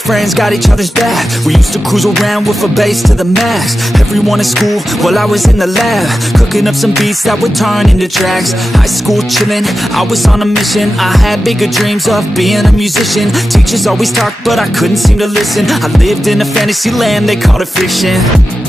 friends got each other's back. We used to cruise around with a bass to the max. Everyone in school while I was in the lab. Cooking up some beats that would turn into tracks. High school chillin', I was on a mission. I had bigger dreams of being a musician. Teachers always talked but I couldn't seem to listen. I lived in a fantasy land, they called it fiction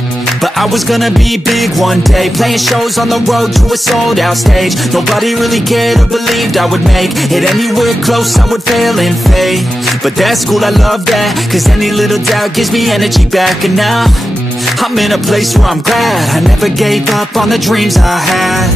but I was gonna be big one day Playing shows on the road to a sold out stage. Nobody really cared or believed I would make It anywhere close I would fail and fade But that's cool, I love that Cause any little doubt gives me energy back. And now I'm in a place where I'm glad I never gave up on the dreams I had.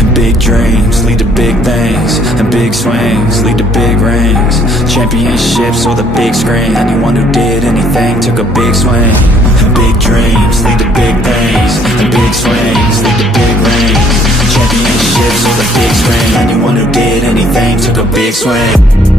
And big dreams lead to big things And big swings lead to big rings. Championships or the big screen Anyone who did anything took a big swing big dreams lead to big things And big swings lead to big rings. Championships or the big screen Anyone who did anything took a big swing.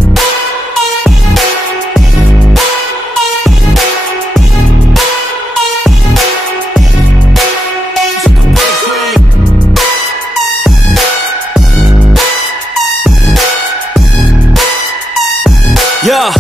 Yeah,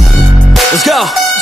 let's go.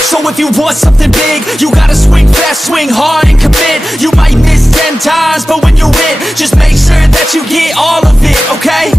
So if you want something big, you gotta swing fast, swing hard and commit. You might miss ten times, but when you hit, just make sure that you get all of it, okay?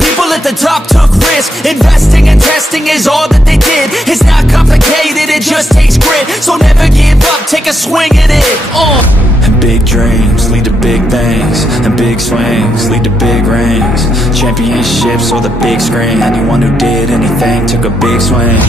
People at the top took risks. Investing and testing is all that they did. It's not complicated, it just takes grit. So never give up, take a swing at it uh. Big dreams lead to big things And big swings lead to big rings. Championships or the big screen. Anyone who did anything took a big swing.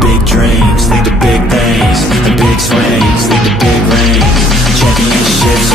Big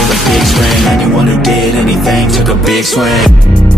or the big screen Anyone who did anything took a big swing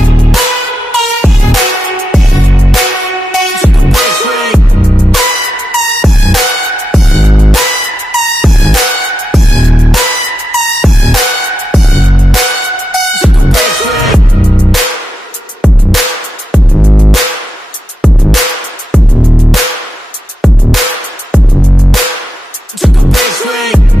Big swing.